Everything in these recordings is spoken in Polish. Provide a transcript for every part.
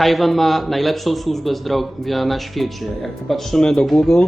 Tajwan ma najlepszą służbę zdrowia na świecie. Jak popatrzymy do Google,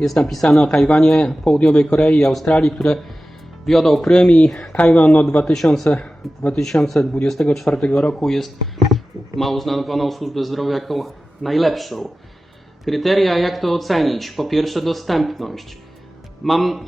jest napisane o Tajwanie, Południowej Korei i Australii, które wiodą prym i Tajwan od 2000, 2024 roku jest ma uznawaną służbę zdrowia jako najlepszą. Kryteria, jak to ocenić? Po pierwsze, dostępność. Mam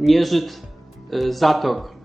nieżyt y, zatok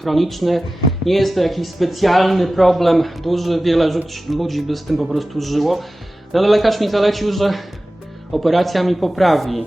chroniczny. Nie jest to jakiś specjalny problem duży, wiele ludzi by z tym po prostu żyło. Ale lekarz mi zalecił, że operacja mi poprawi.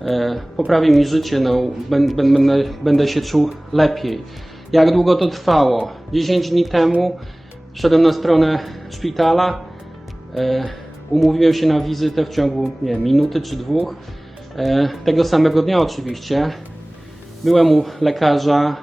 e, Poprawi mi życie, no, będę, będę się czuł lepiej. Jak długo to trwało? 10 dni temu wszedłem na stronę szpitala, e, umówiłem się na wizytę w ciągu nie, minuty czy dwóch. E, Tego samego dnia oczywiście. Byłem u lekarza,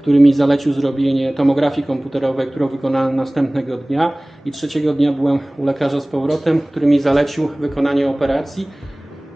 który mi zalecił zrobienie tomografii komputerowej, którą wykonałem następnego dnia i trzeciego dnia byłem u lekarza z powrotem, który mi zalecił wykonanie operacji.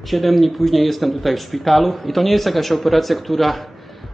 Siedem dni później jestem tutaj w szpitalu i to nie jest jakaś operacja, która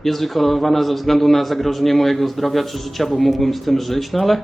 jest wykonywana ze względu na zagrożenie mojego zdrowia czy życia, bo mógłbym z tym żyć, no ale,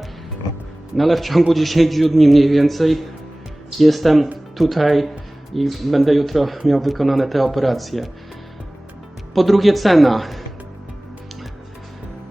no ale w ciągu 10 dni mniej więcej jestem tutaj i będę jutro miał wykonane te operacje. Po drugie cena.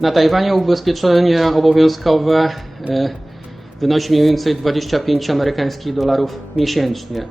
Na Tajwanie ubezpieczenie obowiązkowe e, wynosi mniej więcej 25 amerykańskich dolarów miesięcznie.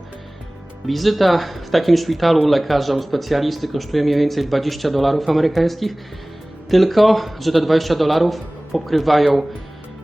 Wizyta w takim szpitalu lekarza, u specjalisty kosztuje mniej więcej 20 dolarów amerykańskich, tylko że te 20 dolarów pokrywają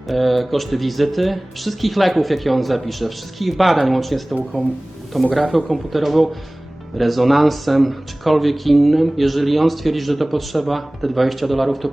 e, koszty wizyty, wszystkich leków, jakie on zapisze, wszystkich badań, łącznie z tą tomografią komputerową, rezonansem, czykolwiek innym. Jeżeli on stwierdzi, że to potrzeba, te 20 dolarów to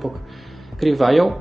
pokrywają.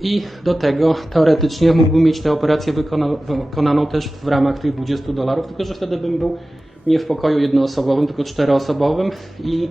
I do tego teoretycznie mógłbym mieć tę operację wykona- wykonaną też w ramach tych 20 dolarów, tylko że wtedy bym był nie w pokoju jednoosobowym, tylko czteroosobowym i,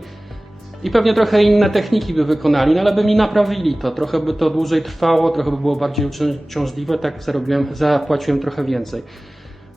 i pewnie trochę inne techniki by wykonali, no ale by mi naprawili to. Trochę by to dłużej trwało, trochę by było bardziej ucią- uciążliwe, tak zarobiłem, zapłaciłem trochę więcej.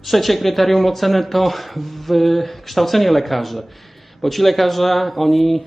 Trzecie kryterium oceny to wykształcenie lekarzy, bo ci lekarze, oni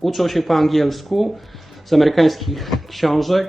uczą się po angielsku z amerykańskich książek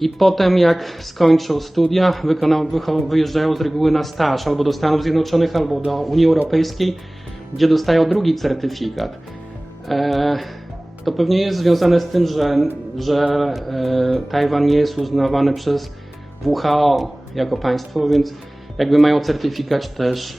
i potem jak skończą studia, wycho- wyjeżdżają z reguły na staż albo do Stanów Zjednoczonych, albo do Unii Europejskiej, gdzie dostają drugi certyfikat. E, to pewnie jest związane z tym, że, że e, Tajwan nie jest uznawany przez WHO jako państwo, więc jakby mają certyfikat też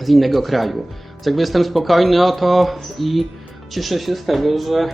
z innego kraju. Więc jakby jestem spokojny o to i cieszę się z tego, że,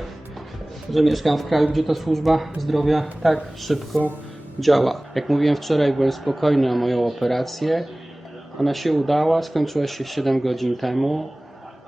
że mieszkam w kraju, gdzie ta służba zdrowia tak szybko działa. Jak mówiłem wczoraj, byłem spokojny o moją operację. Ona się udała, skończyła się 7 godzin temu.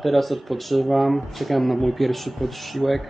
Teraz odpoczywam, czekam na mój pierwszy posiłek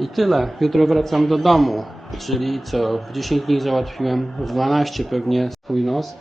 i tyle. Jutro wracam do domu, czyli co, w 10 dni załatwiłem, w 12 pewnie swój nos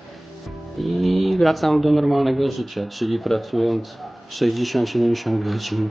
i wracam do normalnego życia, czyli pracując 60-70 godzin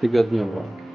tygodniowo.